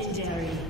Legendary.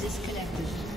Disconnected.